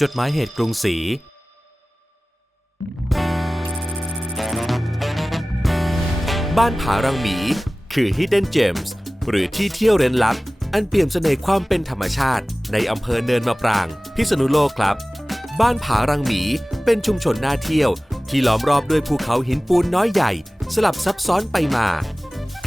จดหมายเหตุกรุงศรี บ้านผารังหมี คือ Hidden Gems หรือที่เที่ยวเร้นลับ อันเปี่ยมเสน่ห์ความเป็นธรรมชาติ ในอำเภอเนินมะปราง พิษณุโลกครับ บ้านผารังหมี เป็นชุมชนน่าเที่ยว ที่ล้อมรอบด้วยภูเขาหินปูนน้อยใหญ่ สลับซับซ้อนไปมา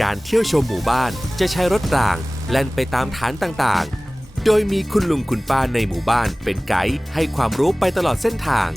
การเที่ยวชมหมู่บ้านจะใช้รถราง แล่นไปตามฐานต่างๆ โดยมีคุณลุงคุณป้าในหมู่บ้านเป็นไกด์ให้ความรู้ไปตลอดเส้นทาง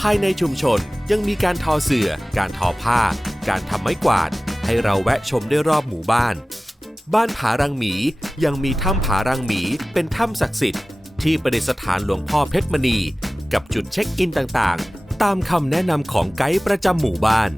ภายในชุมชนยังมีการทอเสือ่อ การทอผ้า การทำไม้กวาด ให้เราแวะชมได้รอบหมู่บ้าน บ้านผารังหมียังมีถ้ำผารังหมีเป็นถ้ำศักดิ์สิทธิ์ที่ประดิษฐานหลวงพ่อเพชรมณี กับจุดเช็คอินต่างๆ ตามคำแนะนำของไกด์ประจำหมู่บ้าน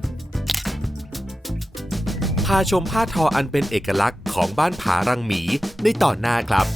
พาชมผ้าทออันเป็นเอกลักษณ์ของบ้านผารังหมีในตอนหน้าครับ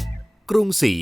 กรุงศรี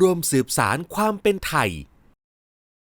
รวมสืบสารความเป็นไทย